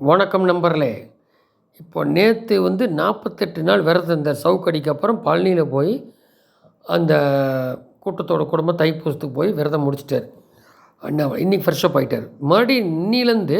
வணக்கம் நம்பர்லே இப்போ நேற்று வந்து நாற்பத்தெட்டு நாள் விரதம் இந்த சவுக்கடிக்கு அப்புறம் பழனியில் போய் அந்த கூட்டத்தோட குடும்பம் தைப்பூசத்துக்கு போய் விரதம் முடிச்சிட்டார். அண்ணா இன்னைக்கு ஃப்ரெஷ்ஷப் ஆகிட்டார் மறுபடியும் இன்னிலேருந்து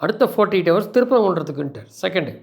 அடுத்த ஃபார்ட்டி எயிட் ஹவர்ஸ் திருப்பம் ஒன்றதுக்குன்ட்டார் செகண்டு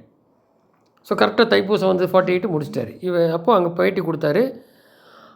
ஸோ கரெக்டாக தைப்பூசம் வந்து ஃபார்ட்டி எயிட் முடிச்சிட்டாரு. இவ அப்போ அங்கே பேட்டி கொடுத்தாரு.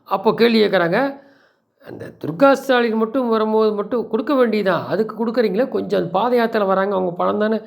அப்போ கேள்வி கேட்குறாங்க அந்த துர்கா மட்டும் வரும்போது மட்டும் கொடுக்க வேண்டியதான் அதுக்கு கொடுக்குறீங்களே? கொஞ்சம் அந்த பாத யாத்திரை வராங்க அவங்க பணம் தானே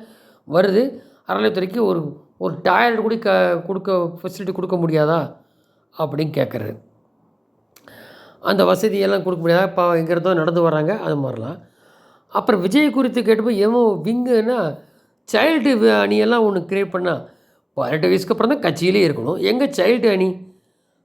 வருது. அறநிலைத்துறைக்கு ஒரு ஒரு டாய்லெட் கூட க கொடுக்க ஃபெசிலிட்டி கொடுக்க முடியாதா? அப்படின்னு கேட்குறாரு அந்த வசதியெல்லாம் கொடுக்க முடியாதா? இப்போ எங்கிறதோ நடந்து வராங்க அது மாதிரிலாம். அப்புறம் விஜய் குறித்து கேட்டப்போ ஏமோ விங்குன்னா சைல்டு அணியெல்லாம் ஒன்று கிரியேட் பண்ணால் பதினெட்டு வயசுக்கு அப்புறம் தான் கட்சியிலே இருக்கணும். எங்கே சைல்டு அணி?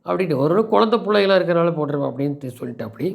அப்படின்ட்டு ஒரு ஒரு குழந்த பிள்ளைகளாக இருக்கிறனால போட்டுருவோம் அப்படின்ட்டு சொல்லிட்டு அப்படி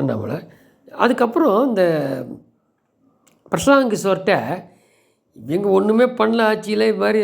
அண்ணாமலை அதுக்கப்புறம் இந்த பிரசாந்த் கிஷோர்கிட்ட இவங்க ஒன்றுமே பண்ணல ஆட்சியில் இது மாதிரி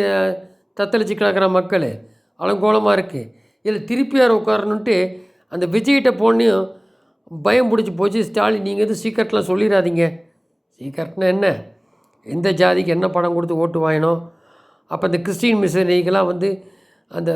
தத்தளிச்சு கிடக்கிற மக்கள். அலங்கோலமாக இருக்குது இதில் திருப்பி யார் உட்காரணுன்ட்டு அந்த விஜய்கிட்ட போனையும் பயம் பிடிச்சி போச்சு. ஸ்டாலின் நீங்கள் எதுவும் சீக்கிரட்லாம் சொல்லிடாதீங்க சீக்கிரட்னா என்ன? எந்த ஜாதிக்கு என்ன படம் கொடுத்து ஓட்டு வாங்கினோம்? அப்போ இந்த கிறிஸ்டின் மிஷனரிக்கெல்லாம் வந்து அந்த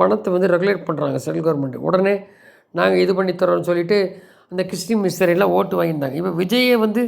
பணத்தை வந்து ரெகுலேட் பண்ணுறாங்க சென்ட்ரல் கவர்மெண்ட் உடனே நாங்கள் இது பண்ணி தரோம்னு சொல்லிவிட்டு அந்த கிறிஸ்டின் மிஷனரிலாம் ஓட்டு வாங்கியிருந்தாங்க. இப்போ விஜயை வந்து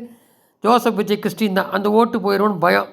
ஜோசப் விஜய் கிறிஸ்டின் தான். அந்த ஓட்டு போயிடும்னு பயம்.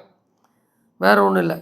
வேறு ஒன்றும் இல்லை.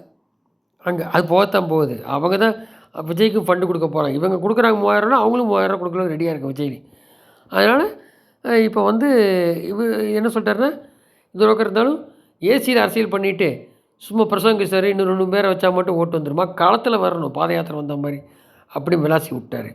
அங்கே அது போகத்தான் போகுது. அவங்க தான் விஜய்க்கும் ஃபண்டு கொடுக்க போகிறாங்க இவங்க கொடுக்குறாங்க மூவாயிரம்னா அவங்களும் மூவாயிரம் கொடுக்கலாம் ரெடியாக இருக்கு விஜய் அதனால் இப்போ வந்து இவ என்ன சொல்லிட்டாருன்னா இது பக்கம் இருந்தாலும் ஏசியில் அரசியல் பண்ணிவிட்டு சும்மா பிரசங்க சார் இன்னும் ரெண்டு பேரை வச்சா மட்டும் ஓட்டு வந்துருமா? களத்தில் வரணும் பாத யாத்திரை வந்த மாதிரி. அப்படி விளாசி விட்டார்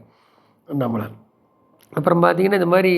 நம்மளை. அப்புறம் பார்த்தீங்கன்னா இந்த மாதிரி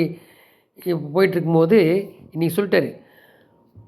போயிட்டுருக்கும்போது போயிட்டு இருக்கும்போது இன்றைக்கி சொல்லிட்டாரு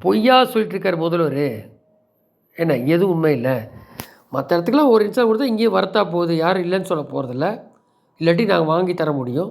பொய்யா சொல்லிட்டுருக்கார் முதல்வர். என்ன எதுவும் உண்மை இல்லை. மற்ற இடத்துக்குலாம் ஒரு இன்சம் கொடுத்தா இங்கேயே வரத்தா போகுது யாரும் இல்லைன்னு சொல்ல போகிறதில்ல இல்லாட்டி நாங்கள் வாங்கி தர முடியும்.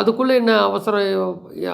அதுக்குள்ளே என்ன அவசரம்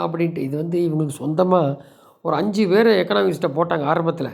அப்படின்ட்டு. இது வந்து இவங்களுக்கு சொந்தமாக ஒரு அஞ்சு பேர் எக்கனாமிக்ஸ்ட்டை போட்டாங்க ஆரம்பத்தில்.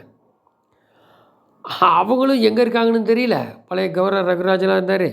அவங்களும் எங்கே இருக்காங்கன்னு தெரியல. பழைய கவர்னர் ரகுராஜெலாம் இருந்தார்.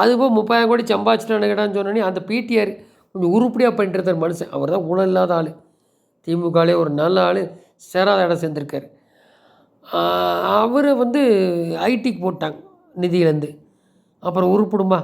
அதுபோல் முப்பதாயிரம் கோடி சம்பாதிச்சிட்டானுங்கடான்னு சொன்னோன்னே அந்த பிடிஆர் கொஞ்சம் உருப்படியாக பண்ணிட்டு இருந்தார் மனுஷன். அவர் தான் ஊழல் இல்லாத ஆள். திமுகலே ஒரு நல்ல ஆள். சேராத இடம் சேர்ந்துருக்கார். அவரை வந்து ஐடிக்கு போட்டாங்க நிதியிலேருந்து அப்புறம் உருப்பிடுமா?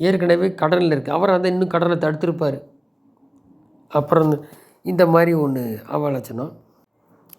ஏற்கனவே கடனில் இருக்குது அவர் அந்த இன்னும் கடனை தடுத்திருப்பார். அப்புறம் இந்த மாதிரி ஒன்று அவலட்சணம்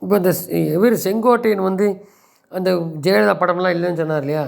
இப்போ இந்த இவர் செங்கோட்டையன் வந்து அந்த ஜெயலலிதா படம்லாம் இல்லைன்னு சொன்னார் இல்லையா?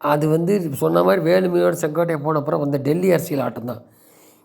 அது வந்து சொன்ன மாதிரி வேலுமையோட செங்கோட்டையை போன அப்புறம் வந்த டெல்லி அரசியல் ஆட்டம் தான்.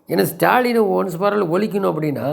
ஏன்னா ஸ்டாலினை ஒன்ஸ் பாரில் ஒழிக்கணும் அப்படின்னா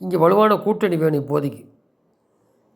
இங்கே வலுவான கூட்டணி வேணும் இப்போதைக்கு.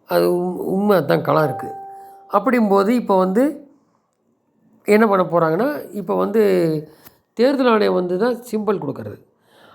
அது உண்மை தான் களம் இருக்குது அப்படிங்கும்போது இப்போ வந்து என்ன பண்ண போகிறாங்கன்னா இப்போ வந்து தேர்தல் ஆணையம் வந்து தான் சிம்பிள் கொடுக்கறது.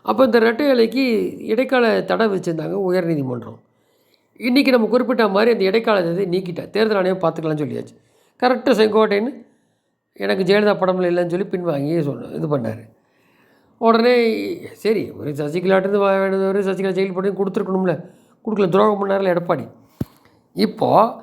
அப்போ இந்த ரெட்டை இலைக்கு இடைக்கால தடை வச்சுருந்தாங்க உயர்நீதிமன்றம். இன்றைக்கி நம்ம குறிப்பிட்ட மாதிரி அந்த இடைக்காலத்தை இதை தேர்தல் ஆணையம் பார்த்துக்கலாம்னு சொல்லியாச்சு. கரெக்டாக செங்கோட்டைன்னு எனக்கு ஜெயலலிதா படம்ல இல்லைன்னு சொல்லி பின்வாங்கி சொன்ன இது பண்ணார். உடனே சரி ஒரு சசிகலாட்டிருந்து வேணுதவர் சசிகலா ஜெயில் பண்ணி கொடுத்துருக்கணும்ல. கொடுக்கல துரோகம் பண்ணார்ல எடப்பாடி. இப்போது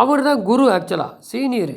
அவர் தான் குரு ஆக்சுவலாக சீனியர்.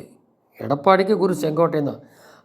எடப்பாடிக்கு குரு செங்கோட்டையன் தான்.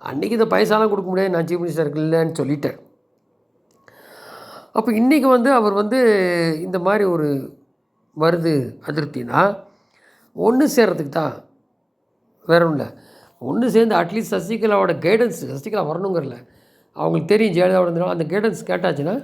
அன்றைக்கி இந்த பைசாலாம் கொடுக்க முடியாது நான் சீஃப் மினிஸ்டர் இல்லைன்னு சொல்லிட்டேன். அப்போ இன்றைக்கி வந்து அவர் வந்து இந்த மாதிரி ஒரு வருது அதிருப்தினா ஒன்று சேர்கிறதுக்கு தான். வேற ஒன்றும் இல்லை ஒன்று சேர்ந்து அட்லீஸ்ட் சசிகலாவோட கைடன்ஸ் சசிகலா வரணுங்கிறல. அவங்களுக்கு தெரியும் ஜெயலலிதாவோட அந்த கைடன்ஸ் கேட்டாச்சுன்னா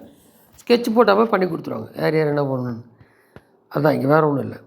ஸ்கெட்ச் போட்டாமல் பண்ணி கொடுத்துருவாங்க. யார் யார் என்ன பண்ணணும்னு. அதுதான் இங்கே வேறு ஒன்றும் இல்லை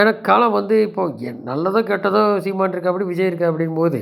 ஏன்னா காலம் வந்து இப்போ என் நல்லதோ கெட்டதோ சீமான் இருக்கா அப்படி விஜய் இருக்கா அப்படின் போது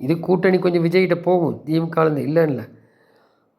இது கூட்டணி கொஞ்சம் விஜய்கிட்ட போகும். திமுகலேருந்து இல்லைன்னு இல்லை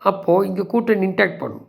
அப்போது இங்கே கூட்டணி இன்டாக்ட் பண்ணும்.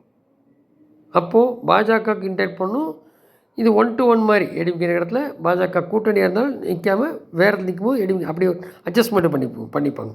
அப்போது பாஜகவுக்கு இன்டெக்ட் பண்ணும். இது ஒன் டு ஒன் மாதிரி எடிமிக்கிற இடத்துல பாஜக கூட்டணியாக இருந்தாலும் நிற்காம வேறு நிற்கும்போது எடிமி அப்படி அட்ஜஸ்ட்மெண்ட் பண்ணி பண்ணிப்பாங்க.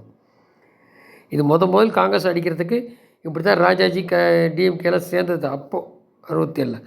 இது முத முதல் காங்கிரஸ் அடிக்கிறதுக்கு இப்படி தான் ராஜாஜி க டிஎம்கேலாம் சேர்ந்தது அப்போது அறுபத்தி ஏழில்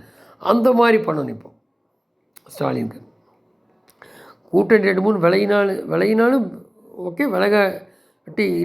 அந்த மாதிரி பண்ணணும் இப்போ ஸ்டாலினுக்கு. கூட்டணி ரெண்டு மூணு விலையினாலும் விளையினாலும் ஓகே விலக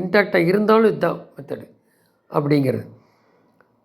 இன்டாக்டாக இருந்தாலும் இதுதான் மெத்தடு அப்படிங்கிறது.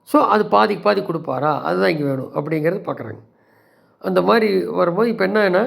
ஸோ அது பாதிக்கு பாதி கொடுப்பாரா? அதுதான் இங்கே வேணும் அப்படிங்கிறது பார்க்குறாங்க அந்த மாதிரி வரும்போது இப்போ என்னன்னா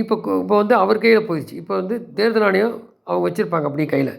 இப்போ இப்போ வந்து அவர் கையில் போயிடுச்சு. இப்போ வந்து தேர்தல் ஆணையம் அவங்க வச்சுருப்பாங்க அப்படி கையில்.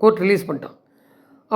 கோர்ட் ரிலீஸ் பண்ணிட்டான்.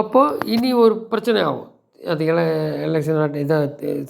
அப்போது இனி ஒரு பிரச்சனை ஆகும். அது எல எலெக்ஷன் இதை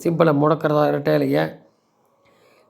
சிம்பிளை முடக்கிறதா இரட்டையிலையே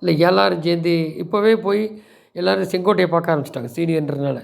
இல்லை எல்லாரும் சேர்ந்து இப்போவே போய் எல்லோரும் செங்கோட்டையை பார்க்க ஆரம்பிச்சிட்டாங்க சீனியர்ன்றதுனால.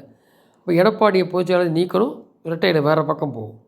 இப்போ எடப்பாடியை பொதுச்செயலாளர் நீக்கணும் இரட்டையில் வேறு பக்கம் போகும்.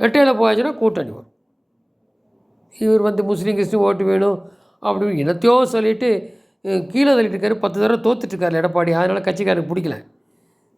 இரட்டையில் போயாச்சுன்னா கூட்டணி வரும். இவர் வந்து முஸ்லீம் கிறிஸ்டின் ஓட்டு வேணும் அப்படின்னு என்னத்தையோ சொல்லிட்டு கீழே தள்ளிட்டு இருக்காரு. பத்து தடவை தோத்துட்ருக்காரு எடப்பாடி. அதனால் கட்சிக்காரனுக்கு பிடிக்கல.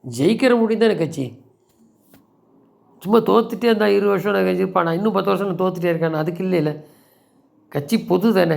ஜெயிக்கிற முடியும் தான் கட்சி. சும்மா தோத்துட்டே இருந்தால் இரு வருஷம் நான் கட்சிப்பா நான் இன்னும் பத்து வருஷம் நான் தோத்துட்டே இருக்கேன். அதுக்கு இல்லை கட்சி பொது தானே.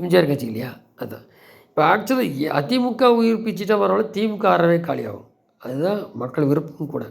எம்ஜிஆர் கட்சி இல்லையா? அதுதான் இப்போ ஆக்சுவலாக அதிமுக உயிர்ப்பிச்சுட்டா வரவளை திமுக அறவே காலியாகும். அதுதான் மக்கள் விருப்பம் கூட.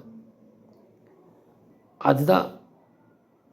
அதுதான்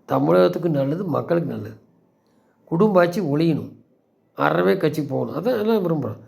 தமிழகத்துக்கு நல்லது மக்களுக்கு நல்லது. குடும்ப ஆட்சி ஒழியணும். அறவே கட்சி போகணும். அதான் எல்லாம் விரும்புகிறோம்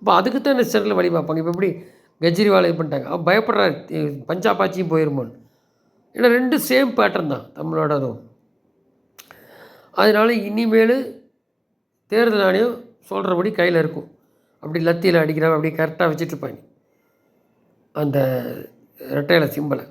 அப்போ அதுக்கு தான் சென்டரில் வழி பார்ப்பாங்க. இப்போ எப்படி கெஜ்ரிவால் இது பண்ணிட்டாங்க. அவன் பயப்படுறாரு பஞ்சாப் ஆட்சியும் போயிருமோன்னு. ஏன்னா ரெண்டு சேம் பேட்டர்ன் தான் தமிழோட அதுவும் அதனால் இனிமேல் தேர்தல் ஆணையம் சொல்கிறபடி கையில் இருக்கும். அப்படி லத்தியில் அடிக்கிறாங்க அப்படி கரெக்டாக வச்சுட்ருப்பாங்க அந்த ரெட்டையில சிம்பலை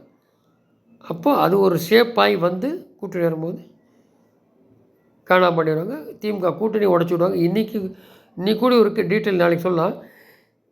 அப்போ அது ஒரு ஷேப்பாகி வந்து கூட்டணி வரும்போது காணாம பண்ணிடுவாங்க. திமுக கூட்டணி உடச்சி விடுவாங்க. இன்றைக்கி இன்னைக்கு கூட ஒரு டீட்டெயில் நாளைக்கு சொல்லலாம்.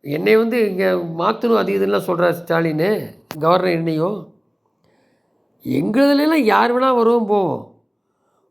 என்னை வந்து இங்கே மாற்றணும் அது இதெல்லாம் சொல்கிறார் ஸ்டாலின் கவர்னர் என்னையும். எங்களதுலாம் யார் வேணால் வருவோம் போவோம்.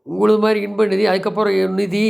உங்களது மாதிரி இன்ப நிதி அதுக்கப்புறம் நிதி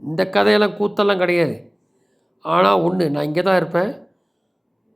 இந்த கதையெல்லாம் கூத்தெல்லாம் கிடையாது. ஆனால் ஒன்று நான் இங்கே தான் இருப்பேன்.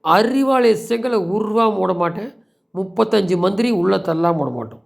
அறிவாலய செங்கலை உருவாக மூட மாட்டேன். முப்பத்தஞ்சு மந்திரி உள்ளே தள்ளாமல் விட மாட்டோம்.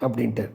அப்படின்ட்டு.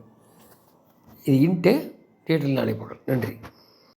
இது இன்ட்டு டீட்டெயில் நாளை பார்க்கலாம் நன்றி.